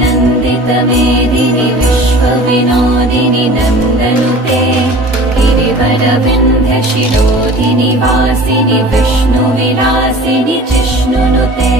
नन्दितवेदिनि विश्वविनोदिनि नन्दनुते गिरिवरविन्ध्यशिरोधिनि वासिनि विष्णुविलासिनि जिष्णुनुते।